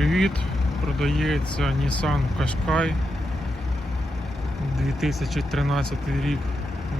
привіт! Продається Nissan Qashqai 2013 рік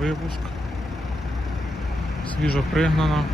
випуск. Свіжо пригнана.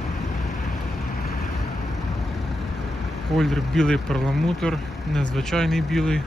Колір білий перламутр, незвичайний білий.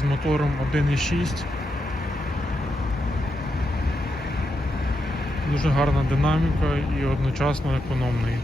З мотором 1.6. Дуже гарна динаміка і одночасно економний.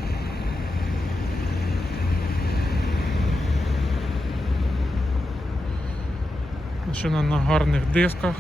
Машина на гарних дисках,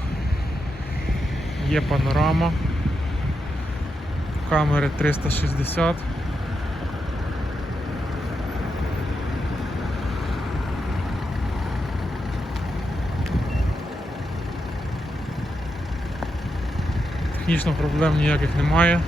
є панорама, камери 360. Технічно проблем ніяких немає.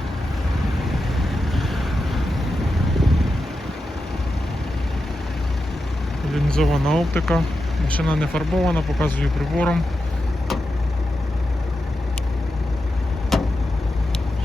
Лінзована оптика. Машина не фарбована, показую прибором.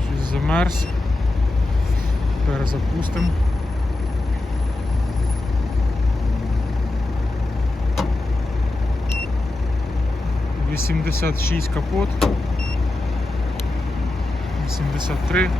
Щось замерз. Перезапустимо. Вісімдесят шість капот. 83,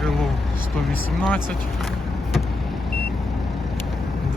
крило 118,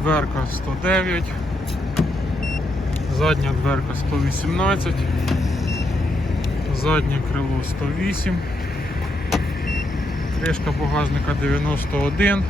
дверка 109, задня дверка 118, заднє крило 108, кришка багажника 91,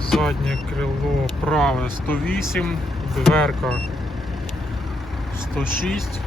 заднє крило праве 108, дверка 106.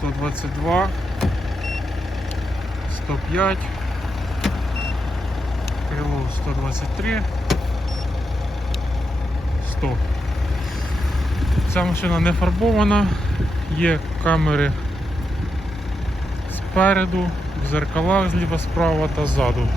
122, 105, крило 123, 100. Ця машина не фарбована, є камери спереду, в зеркалах зліва справа та ззаду.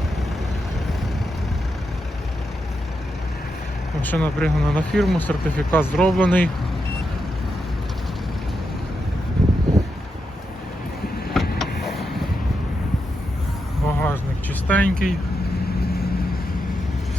Машина пригнана на фірму, сертифікат зроблений. Багажник чистенький,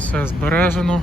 все збережено.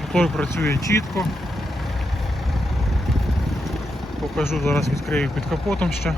Мотор працює чітко. Покажу, зараз відкрию під капотом ще.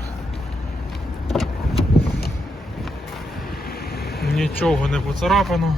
Нічого не поцарапано.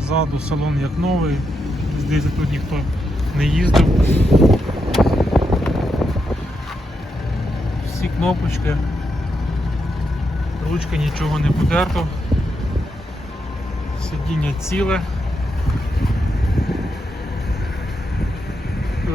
Ззаду салон як новий. Здається, тут ніхто не їздив. Всі кнопочки. Ручка нічого не потерпав, Сидіння ціле.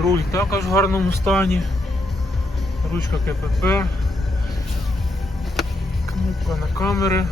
Руль також в гарному стані. Ручка КПП. Кнопка на камери.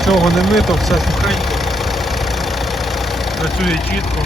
Нічого не мито, все сухенько. Працює чітко.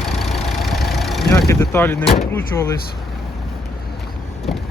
Ніякі деталі не відкручувались.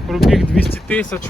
Пробіг 200 тисяч.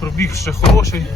Пробіг ще хороший.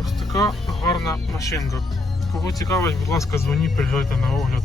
Ось така гарна машинка. Кого цікавить, будь ласка, дзвоніть, приїжджайте на огляд.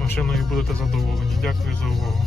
Машиною будете задоволені. Дякую за увагу.